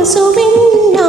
మనసు విన్నా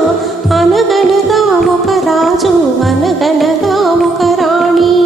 అనగనగా ఒక రాజు అనగనగా ఒక రాణి.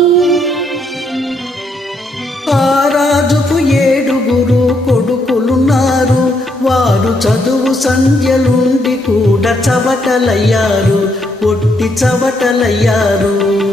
ఆ రాజుకు ఏడుగురు కొడుకులున్నారు. వారు చదువు సంధ్యలుండి కూడా చవటలయ్యారు పొట్టి చవటలయ్యారు.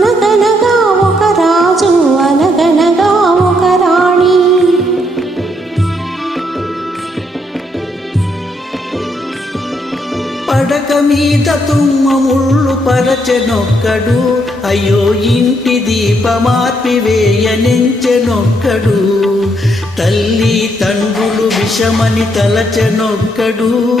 పడక మీద తుమ్మ ముళ్ళు పరచెనొక్కడు. అయ్యో ఇంటి దీపమార్పివేయనించెనొక్కడు తల్లి తండ్రులు విషమని తలచెనొక్కడు.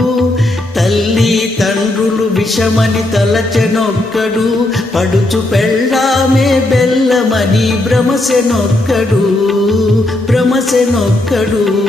తల్లి తండ్రులు విషమని తలచెనొక్కడు. పడుచు పెళ్ళామే బెల్లమని భ్రమసెనొక్కడు. భ్రమసెనొక్కడు.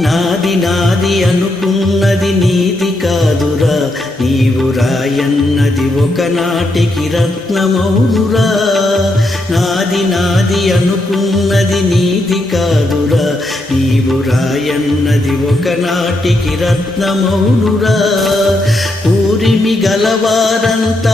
నాది నాది అనుకున్నది నీది కాదురా. నీవు రాయన్నది ఒకనాటికి రత్నమౌనురా నాది నాది అనుకున్నది నీది కాదురా. నీవు రాయన్నది ఒకనాటికి రత్నమౌనురా కూరిమి గలవారంతా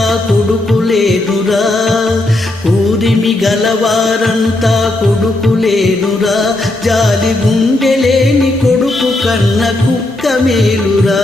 గలవారంతా కొడుకులేనురా. జాలి గుండెలేని కొడుకు కన్న కుక్క మేలురా.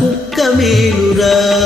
కుక్క మేలురా.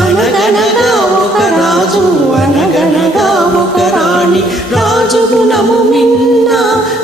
అనగనగా ఒక రాజు అనగనగా ఒక రాణి. రాజు గుణము మిన్న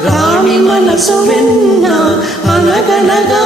రాణి మనసు వెన్న. అనగనగా